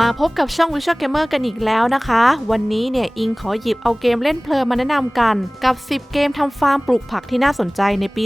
มาพบกับช่อง Visual Gamer กันอีกแล้วนะคะ วันนี้เนี่ยอิงขอหยิบเอาเกมเล่นเพลินมาแนะนำกัน กับ 10 เกมทำฟาร์มปลูกผักที่น่าสนใจในปี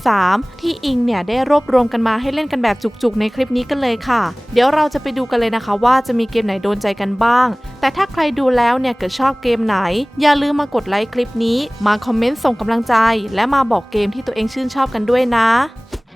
2023 ที่อิงเนี่ยได้รวบรวมกันมาให้เล่นกันแบบจุกๆ ในคลิปนี้กันเลยค่ะ เดี๋ยวเราจะไปดูกันเลยนะคะว่าจะมีเกมไหนโดนใจกันบ้าง แต่ถ้าใครดูแล้วเนี่ยเกิดชอบเกมไหน อย่าลืมมากดไลค์คลิปนี้ มาคอมเมนต์ส่งกำลังใจ และมาบอกเกมที่ตัวเองชื่นชอบกันด้วยนะ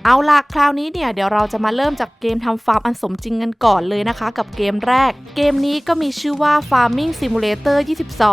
เอาล่ะคราวนี้เนี่ยเดี๋ยวเราจะมาเริ่มจากเกมทำฟาร์มอันสมจริงกันก่อนเลยนะคะ กับเกมแรก เกมนี้ก็มีชื่อว่า Farming Simulator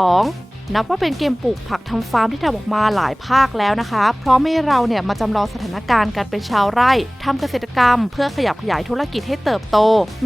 22 นับว่าเป็นเกมปลูกผักทำฟาร์มที่ทำออกมาหลายภาคแล้วนะคะ เพราะไม่เราเนี่ยมาจำลองสถานการณ์การเป็นชาวไร่ทำเกษตรกรรม เพื่อขยับขยายธุรกิจให้เติบโต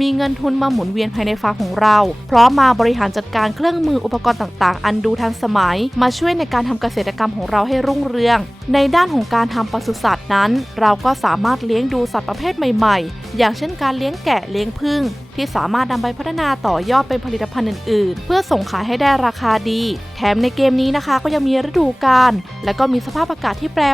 มีเงินทุนมาหมุนเวียนภายในฟาร์มของเรา พร้อมมาบริหารจัดการเครื่องมืออุปกรณ์ต่างๆ อันดูทันสมัย มาช่วยในการทำเกษตรกรรมของเราให้รุ่งเรือง ในด้านของการทำปศุสัตว์นั้น เราก็สามารถเลี้ยงดูสัตว์ประเภทใหม่ๆ อย่างเช่นการเลี้ยงแกะเลี้ยงผึ้งที่สามารถนำไปพัฒนาต่อยอดเป็นผลิตภัณฑ์อื่น ๆ เพื่อส่งขายให้ได้ราคาดี แถมในเกมนี้นะคะ ก็ยังมีฤดูกาลและก็มีสภาพอากาศที่แปร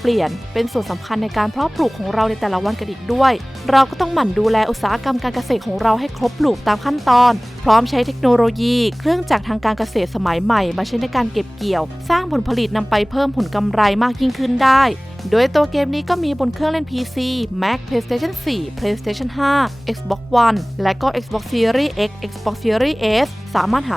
เปลี่ยน เป็นส่วนสำคัญในการเพาะปลูกของเราในแต่ละวันกันอีกด้วย เราก็ต้องหมั่นดูแลอุตสาหกรรมการเกษตรของเราให้ครบลูกตามขั้นตอน พร้อมใช้เทคโนโลยี เครื่องจักรทางการเกษตรสมัยใหม่ มาใช้ในการเก็บเกี่ยว สร้างผลผลิตนำไปเพิ่มผลกำไรมากยิ่งขึ้นได้ โดยตัวเกมนี้ก็มีบนเครื่องเล่น PC Mac PlayStation 4 PlayStation 5 Xbox One และก็ Xbox Series X Xbox Series S สามารถหา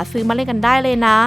ซื้อมาเล่นกันได้เลยนะ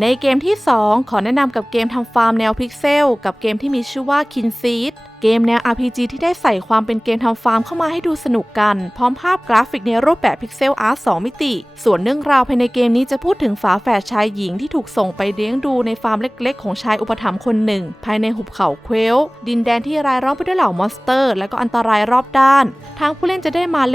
ในเกมที่ 2 ขอแนะนำกับเกมทำฟาร์มแนวพิกเซล กับเกมที่มีชื่อว่า Kin Seed เกมแนว RPG ที่ได้ใส่ความเป็นเกมทำฟาร์มเข้ามาให้ดูสนุกกัน พร้อมภาพกราฟิกในรูปแบบพิกเซลอาร์ต2มิติ ส่วนเรื่องราวภายในเกมนี้จะพูดถึงฝาแฝดชายหญิงที่ถูกส่งไปเลี้ยงดูในฟาร์มเล็กๆ ของชายอุปถัมภ์คนหนึ่ง ภายในหุบเขาเควลดินแดนที่รายล้อมไปด้วยเหล่ามอนสเตอร์ และก็อันตรายรอบด้าน ทางผู้เล่นจะได้มาเ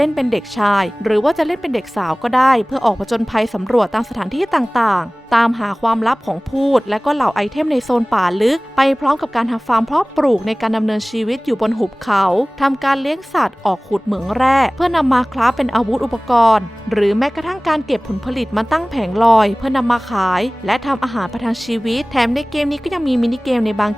ล่นเป็นเด็กชาย หรือว่าจะเล่นเป็นเด็กสาวก็ได้ เพื่อออกผจญภัยสำรวจตามสถานที่ต่างๆตามหาความลับของพูด และก็เหล่าไอเทมในโซนป่าลึก ไปพร้อมกับการทำฟาร์มเพาะปลูกในการดำเนินชีวิตอยู่บนหุบเขาทำการเลี้ยงสัตว์ออกขุดเหมืองแร่ เพื่อนำมาคราเป็นอาวุธอุปกรณ์ หรือแม้กระทั่งการเก็บผลผลิตมาตั้งแผงลอย เพื่อนำมาขาย และทำอาหารประทังชีวิต แถมในเกมนี้ก็ยังมีมินิเกมในบาง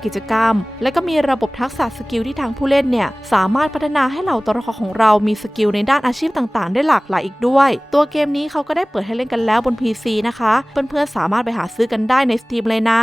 กิจกรรม และก็มีระบบทักษะสกิลที่ทางผู้เล่นเนี่ยสามารถพัฒนาให้เหล่าตัวละครของเรามีสกิลในด้านอาชีพต่างๆ ได้หลากหลายอีกด้วย ตัวเกมนี้เขาก็ได้เปิดให้เล่นกันแล้วบน PC นะคะ เพื่อนๆสามารถไปหาซื้อกันได้ใน Steam เลยนะ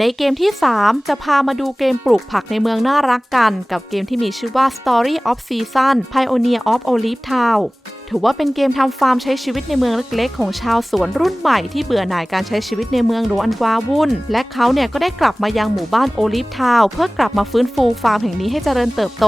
ในเกมที่ 3 จะพามาดูเกมปลูกผักในเมืองน่ารักกัน กับเกมที่มีชื่อว่า Story of Season Pioneer of Olive Town ถือว่าเป็นเกมทำฟาร์มใช้ชีวิตในเมืองเล็กๆ ของชาวสวนรุ่นใหม่ที่เบื่อหน่ายการใช้ชีวิตในเมืองหลวอันวาวุ่น และเขาเนี่ยก็ได้กลับมายังหมู่บ้านโอลิฟทาวเพื่อกลับมาฟื้นฟูฟาร์มแห่งนี้ให้เจริญเติบโต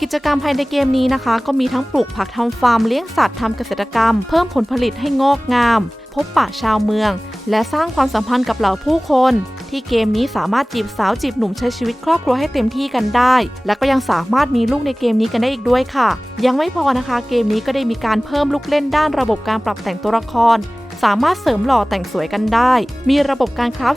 กิจกรรมภายในเกมนี้นะคะ ก็มีทั้งปลูกผักทำฟาร์มเลี้ยงสัตว์ทำเกษตรกรรม เพิ่มผลผลิตให้งอกงาม พบปะชาวเมือง และสร้างความสัมพันธ์กับเหล่าผู้คน ที่เกมนี้สามารถจีบสาวจีบหนุ่มใช้ชีวิตครอบครัวให้เต็มที่กันได้ และก็ยังสามารถมีลูกในเกมนี้กันได้อีกด้วยค่ะ ยังไม่พอนะคะ เกมนี้ก็ได้มีการเพิ่มลูกเล่นด้านระบบการปรับแต่งตัวละครสามารถเสริมหล่อแต่งสวยกันได้ มีระบบการคราฟ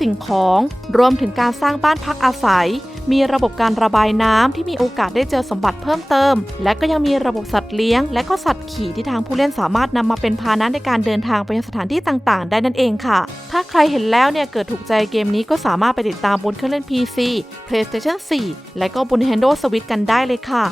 สิ่งของ รวมถึงการสร้างบ้านพักอาศัย มีระบบการระบายน้ำที่มีโอกาสได้เจอสมบัติเพิ่มเติม และก็ยังมีระบบสัตว์เลี้ยง และก็สัตว์ขี่ที่ทางผู้เล่นสามารถนำมาเป็นพาหนะในการเดินทางไปยังสถานที่ต่างๆ ได้นั่นเองค่ะ ถ้าใครเห็นแล้วเนี่ยเกิดถูกใจเกมนี้ก็สามารถไปติดตามบนเครื่องเล่น PC PlayStation 4 และก็บน Nintendo Switch กันได้เลยค่ะ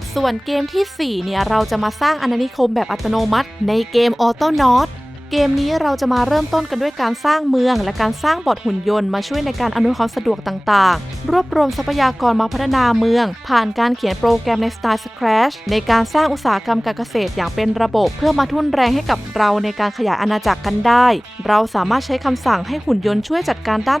ส่วนเกมที่ 4 เนี่ย เราจะมาสร้างอาณานิคมแบบอัตโนมัติในเกม Auto n o t เกมนี้เราจะมาเริ่มต้นกันด้วยการสร้างเมือง และการสร้างบอทหุ่นยนต์มาช่วยในการอำนวยความสะดวกต่างๆ รวบรวมทรัพยากรมาพัฒนาเมือง ผ่านการเขียนโปรแกรมในสไตล์ Scratch ในการสร้างอุตสาหกรรมการเกษตรอย่างเป็นระบบ เพื่อมาทุ่นแรงให้กับเราในการขยายอาณาจักรกันได้ เราสามารถใช้คำสั่งให้หุ่นยนต์ช่วยจัดการด้าน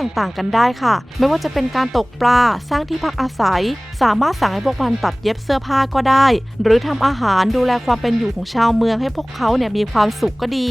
ต่างๆ กันได้ค่ะ ไม่ว่าจะเป็นการตกปลา สร้างที่พักอาศัย สามารถสั่งให้พวกมันตัดเย็บเสื้อผ้าก็ได้ หรือทำอาหารดูแลความเป็นอยู่ของชาวเมืองให้พวกเขาเนี่ยมีความสุขก็ดี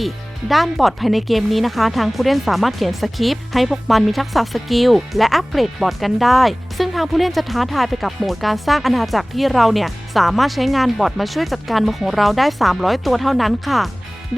ด้านบอทภายในเกมนี้นะคะ ทางผู้เล่นสามารถเขียนสคริปต์ให้พวกมันมีทักษะสกิลและอัปเกรดบอทกันได้ ซึ่งทางผู้เล่นจะท้าทายไปกับโหมดการสร้างอาณาจักรที่เราเนี่ยสามารถใช้งานบอทมาช่วยจัดการเมืองของเราได้ 300 ตัวเท่านั้นค่ะ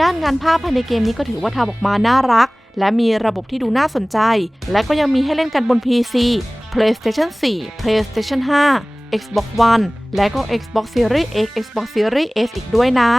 ด้านงานภาพภายในเกมนี้ก็ถือว่าทำออกมาน่ารัก และมีระบบที่ดูน่าสนใจ และก็ยังมีให้เล่นกันบน PC PlayStation 4 PlayStation 5 Xbox One และก็ Xbox Series X Xbox Series S อีกด้วยนะ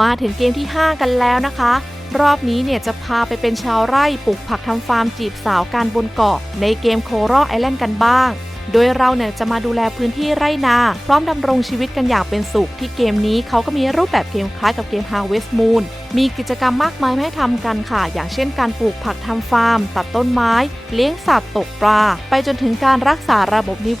มาถึงเกมที่ 5 กันแล้วนะคะ รอบนี้เนี่ยจะพาไปเป็นชาวไร่ปลูกผักทำฟาร์มจีบสาวการบนเกาะ ในเกมโคโรไอแลนด์กันบ้าง โดยเราเนี่ยจะมาดูแลพื้นที่ไร่นา พร้อมดำรงชีวิตกันอย่างเป็นสุขที่เกมนี้เขาก็มีรูปแบบเกมคล้ายกับเกม Harvest Moon มีกิจกรรมมากมายให้ทำกันค่ะ อย่างเช่นการปลูกผักทำฟาร์ม ตัดต้นไม้ เลี้ยงสัตว์ตกปลา ไปจนถึงการรักษาระบบนิเ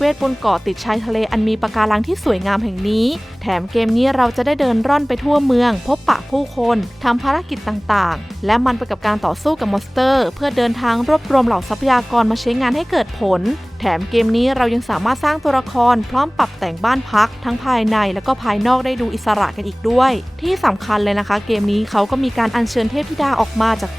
วศบนเกาะติดชายทะเลอันมีปะการังที่สวยงามแห่งนี้ แถมเกมนี้เราจะได้เดินร่อนไปทั่วเมือง พบปะผู้คนทำภารกิจต่างๆ และมันไปกับการต่อสู้กับมอนสเตอร์ เพื่อเดินทางรวบรวมเหล่าทรัพยากรมาใช้งานให้เกิดผล แถมเกมนี้เรายังสามารถสร้างตัวละคร พร้อมปรับแต่งบ้านพัก ทั้งภายในและก็ภายนอกได้ดูอิสระกันอีกด้วย ที่สำคัญเลยนะคะ เกมนี้เขาก็มีการอัญเชิญเทพธิดาออกมาจาก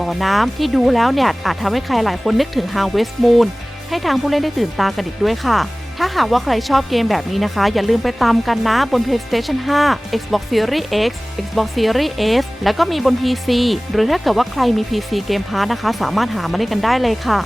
บ่อน้ำที่ดูแล้วเนี่ยอาจทำให้ใครหลายคนนึกถึง Harvest Moon ให้ทางผู้เล่นได้ตื่นตากันอีกด้วยค่ะ ถ้าหากว่าใครชอบเกมแบบนี้นะคะ อย่าลืมไปตามกันนะบน PlayStation 5 Xbox Series X Xbox Series S แล้วก็มีบน PC หรือถ้าเกิดว่าใครมี PC Game Pass นะคะ สามารถหามาเล่นกันได้เลยค่ะ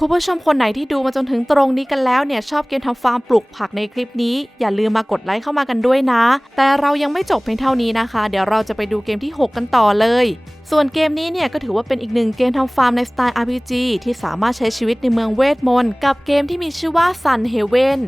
คุณผู้ชมคนไหนที่ดูมาจนถึงตรงนี้กันแล้วเนี่ยชอบเกมทำฟาร์มปลูกผักในคลิปนี้ อย่าลืมมากดไลค์เข้ามากันด้วยนะ แต่เรายังไม่จบเพียงเท่านี้นะคะ เดี๋ยวเราจะไปดูเกมที่ 6 กันต่อเลย ส่วนเกมนี้เนี่ยก็ถือว่าเป็นอีกหนึ่งเกมทำฟาร์มในสไตล์ RPG ที่สามารถใช้ชีวิตในเมืองเวทมนต์กับเกมที่มีชื่อว่า Sun Heaven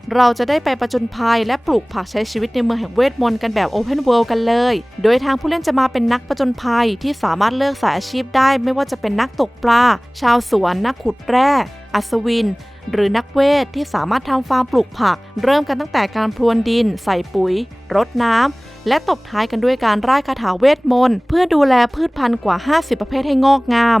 เราจะได้ไปประจนภัยและปลูกผักใช้ชีวิตในเมืองแห่งเวทมนต์กันแบบ Open World กันเลย โดยทางผู้เล่นจะมาเป็นนักประจนภัยที่สามารถเลือกสายอาชีพได้ ไม่ว่าจะเป็นนักตกปลา ชาวสวน นักขุดแร่ อัศวิน หรือนักเวทที่สามารถทำฟาร์มปลูกผัก เริ่มกันตั้งแต่การพรวนดิน ใส่ปุ๋ย รดน้ำ และตบท้ายกันด้วยการร่ายคาถาเวทมนต์เพื่อดูแลพืชพันธุ์กว่า 50 ประเภทให้งอกงาม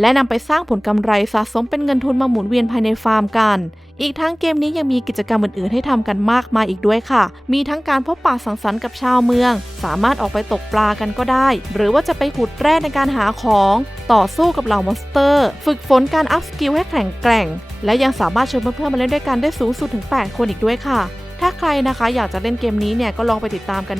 และนำไปสร้างผลกำไรสะสมเป็นเงินทุนมาหมุนเวียนภายในฟาร์มกัน อีกทั้งเกมนี้ยังมีกิจกรรมอื่นๆ ให้ทำกันมากมายอีกด้วยค่ะ มีทั้งการพบปะสังสรรค์กับชาวเมือง สามารถออกไปตกปลากันก็ได้ หรือว่าจะไปขุดแร่ในการหาของ ต่อสู้กับเหล่ามอนสเตอร์ ฝึกฝนการอัพสกิลให้แข็งแกร่ง และยังสามารถชวนเพื่อนๆมาเล่นด้วยกันได้สูงสุดถึง 8 คนอีกด้วยค่ะ ถ้าใครนะคะอยากจะเล่นเกมนี้เนี่ยก็ลองไปติดตามกัน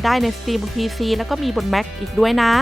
ได้ใน Steam บน PC แล้วก็มีบน Mac อีกด้วยนะ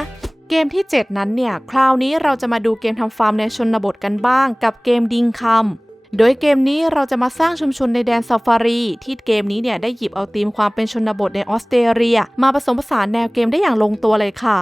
เกมที่ 7 นั้นเนี่ย คราวนี้เราจะมาดูเกมทำฟาร์มในชนบทกันบ้าง กับเกมดิงคำโดยเกมนี้เราจะมาสร้างชุมชนในแดนซาฟารี ที่เกมนี้เนี่ยได้หยิบเอาธีมความเป็นชนบทในออสเตรเลีย มาผสมผสานแนวเกมได้อย่างลงตัวเลยค่ะ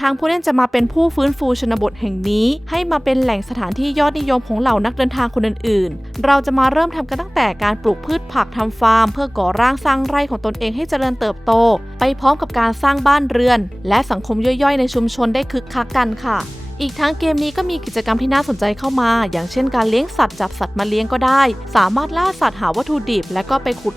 ทางผู้เล่นจะมาเป็นผู้ฟื้นฟูชนบทแห่งนี้ ให้มาเป็นแหล่งสถานที่ยอดนิยมของเหล่านักเดินทางคนอื่นๆ เราจะมาเริ่มทำกันตั้งแต่การปลูกพืชผักทำฟาร์ม เพื่อก่อร่างสร้างไร่ของตนเองให้เจริญเติบโต ไปพร้อมกับการสร้างบ้านเรือน และสังคมย่อยๆ ในชุมชนได้คึกคักกันค่ะ อีกทั้งเกมนี้ก็มีกิจกรรมที่น่าสนใจเข้ามา อย่างเช่นการเลี้ยงสัตว์จับสัตว์มาเลี้ยงก็ได้ สามารถล่าสัตว์หาวัตถุดิบ และก็ไปขุด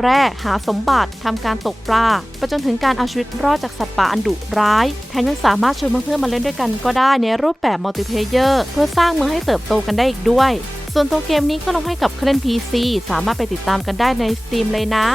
แร่หาสมบัติทำการตกปลาไปจนถึงการเอาชีวิตรอดจากสัตว์ป่าอันดุร้ายแถมยังสามารถชวนเพื่อนๆมาเล่นด้วยกันก็ได้ในรูปแบบมัลติเพเยอร์เพื่อสร้างเมืองให้เติบโตกันได้อีกด้วยส่วนตัวเกมนี้ก็ลงให้กับเครื่องเล่น PC สามารถไปติดตามกันได้ใน Steam เลยนะ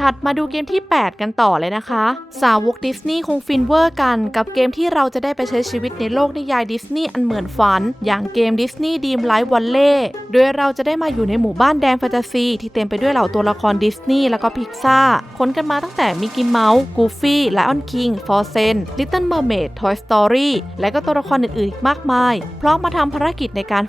ถัดมาดูเกมที่ 8 กันต่อเลยนะคะ สาวกดิสนีย์คงฟินเวอร์กัน กับเกมที่เราจะได้ไปใช้ชีวิตในโลกนิยายดิสนีย์อันเหมือนฝัน อย่างเกมดิสนีย์ดีมไลฟ์วันเล่โดยเราจะได้มาอยู่ในหมู่บ้านแดนแฟนตาซี ที่เต็มไปด้วยเหล่าตัวละครดิสนีย์แล้วก็พิกซ่าค้นกันมาตั้งแต่มิกกี้เมาส์กูฟี่ไลออนคิงฟอร์เซนลิตเติ้ลเมอร์เมดทอยสตอรี่และก็ตัวละครอื่นๆอีกมากมายพร้อมมาทำภารกิจในการ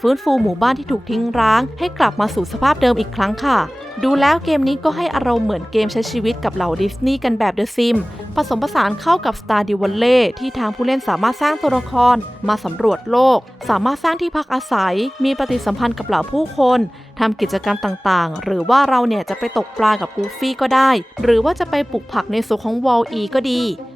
ฟื้นฟูหมู่บ้านที่ถูกทิ้งร้าง ให้กลับมาสู่สภาพเดิมอีกครั้งค่ะ ดูแล้วเกมนี้ก็ให้อารมณ์เหมือนเกมใช้ชีวิตกับเหล่าดิสนีย์กันแบบเดอะซิมผสมผสานเข้ากับ Star d e v a l l e ที่ทางผู้เล่นสามารถสร้างตัวละคร มาสำรวจโลก สามารถสร้างที่พักอาศัย มีปฏิสัมพันธ์กับเหล่าผู้คน ทำกิจกรรมต่างๆ หรือว่าเราเนี่ยจะไปตกปลากับกูฟี่ก็ได้ หรือว่าจะไปปลูกผักในสวนของวอลอีก็ดี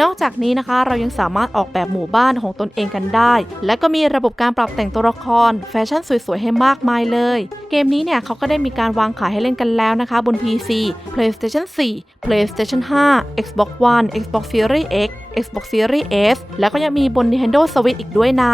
นอกจากนี้นะคะเรายังสามารถออกแบบหมู่บ้านของตนเองกันได้ และก็มีระบบการปรับแต่งตัวละคร แฟชั่นสวยๆให้มากมายเลย เกมนี้เนี่ยเขาก็ได้มีการวางขายให้เล่นกันแล้วนะคะ บน PC PlayStation 4 PlayStation 5 Xbox One Xbox Series X Xbox Series S แล้วก็ยังมีบน Nintendo Switch อีกด้วยนะ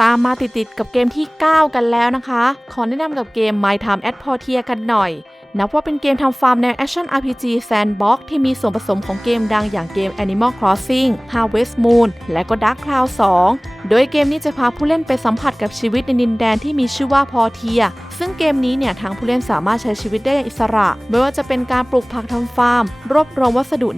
ตามมาติดๆกับเกมที่ 9 กันแล้วนะคะ ขอแนะนำกับเกม My Time at Portia กันหน่อย นับว่าเป็นเกมทำฟาร์มแนว Action RPG Sandbox ที่มีส่วนผสมของเกมดังอย่างเกม Animal Crossing Harvest Moon และก็ Dark Cloud 2 โดยเกมนี้จะพาผู้เล่นไปสัมผัสกับชีวิตในดินแดนที่มีชื่อว่าพอเทีย ซึ่งเกมนี้เนี่ยทางผู้เล่นสามารถใช้ชีวิตได้อย่างอิสระ ไม่ว่าจะเป็นการปลูกผักทำฟาร์ม รวบรวมวัสดุ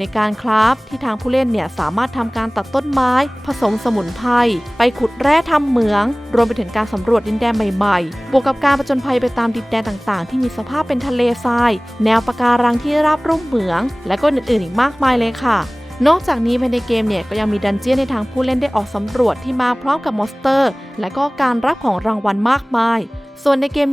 ในการคราฟที่ทางผู้เล่นเนี่ยสามารถทำการตัดต้นไม้ ผสมสมุนไพรไปขุดแร่ทำเหมือง รวมไปถึงการสำรวจดินแดนใหม่ๆ บวกกับการประจนภัยไปตามดินแดนต่างๆ ที่มีสภาพเป็นทะเลทราย แนวปะการังที่ราบรุ่มเหมือง และก็อื่นๆอีกมากมายเลยค่ะ นอกจากนี้ภายในเกมเนี่ยก็ยังมีดันเจี้ยนในทางผู้เล่นได้ออกสำรวจที่มาพร้อมกับมอนสเตอร์ และก็การรับของรางวัลมากมายส่วนในเกม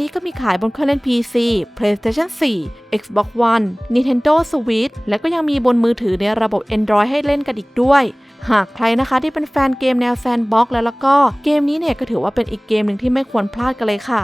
นี้ก็มีขายบนเครื่องเล่น PC PlayStation 4 Xbox One Nintendo Switch และก็ยังมีบนมือถือในระบบ Android ให้เล่นกันอีกด้วย หากใครนะคะที่เป็นแฟนเกมแนวแซนด์บ็อกแล้วแล้วก็เกมนี้เนี่ยก็ถือว่าเป็นอีกเกมหนึ่งที่ไม่ควรพลาดกันเลยค่ะ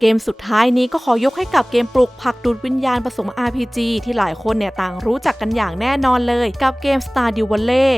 เกมสุดท้ายนี้ก็ขอยกให้กับเกมปลูกผักดูดวิญญาณผสม RPG ที่หลายคนเนี่ยต่างรู้จักกันอย่างแน่นอนเลย กับเกม Stardew Valley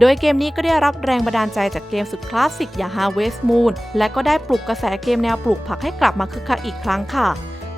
โดยเกมนี้ก็ได้รับแรงบันดาลใจจากเกมสุดคลาสสิกอย่าง Harvest Moon และก็ได้ปลุกกระแสเกมแนวปลูกผักให้กลับมาคึกคักอีกครั้งค่ะ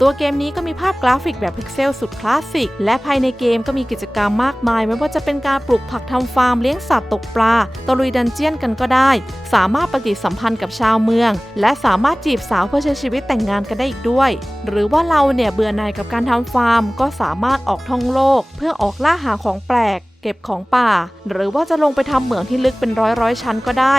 ตัวเกมนี้ก็มีภาพกราฟิกแบบพิกเซลสุดคลาสสิก และภายในเกมก็มีกิจกรรมมากมาย ไม่ว่าจะเป็นการปลูกผักทำฟาร์มเลี้ยงสัตว์ตกปลาตะลุยดันเจียนกันก็ได้ สามารถปฏิสัมพันธ์กับชาวเมือง และสามารถจีบสาวเพื่อใช้ชีวิตแต่งงานกันได้อีกด้วย หรือว่าเราเนี่ยเบื่อหน่ายกับการทำฟาร์ม ก็สามารถออกท่องโลก เพื่อออกล่าหาของแปลกเก็บของป่า หรือว่าจะลงไปทำเหมืองที่ลึกเป็นร้อยร้อยชั้นก็ได้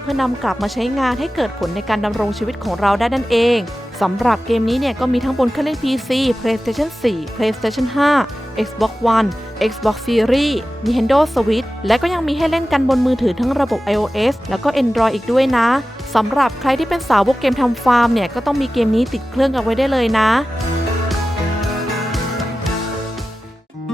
เพื่อนำกลับมาใช้งานให้เกิดผลในการดำรงชีวิตของเราได้นั่นเอง สำหรับเกมนี้เนี่ยก็มีทั้งบนเครื่องเล่น PC PlayStation 4 PlayStation 5 Xbox One Xbox Series Nintendo Switch และก็ยังมีให้เล่นกันบนมือถือทั้งระบบ iOS แล้วก็ Android อีกด้วยนะ สำหรับใครที่เป็นสาวกเกมทำฟาร์มเนี่ยก็ต้องมีเกมนี้ติดเครื่องกันไว้ได้เลยนะ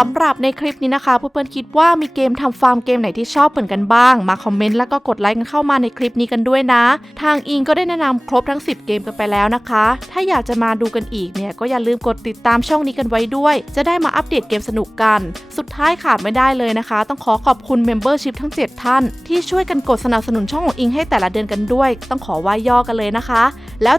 สำหรับในคลิปนี้นะคะเพื่อนๆคิดว่ามีเกมทำฟาร์มเกมไหนที่ชอบเหมือนกันบ้าง มาคอมเมนต์แล้วก็กดไลค์กันเข้ามาในคลิปนี้กันด้วยนะ ทางอิงก็ได้แนะนำครบทั้ง 10 เกมกันไปแล้วนะคะ ถ้าอยากจะมาดูกันอีกเนี่ยก็อย่าลืมกดติดตามช่องนี้กันไว้ด้วย จะได้มาอัปเดตเกมสนุกกัน สุดท้ายขาดไม่ได้เลยนะคะ ต้องขอขอบคุณเมมเบอร์ชิพทั้ง 7 ท่าน ที่ช่วยกันกดสนับสนุนช่องของอิงให้แต่ละเดือนกันด้วย ต้องขอไหว้ย่อกันเลยนะคะ แล้ว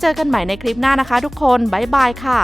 เจอกันใหม่ในคลิปหน้านะคะ ทุกคนบ๊ายบายค่ะ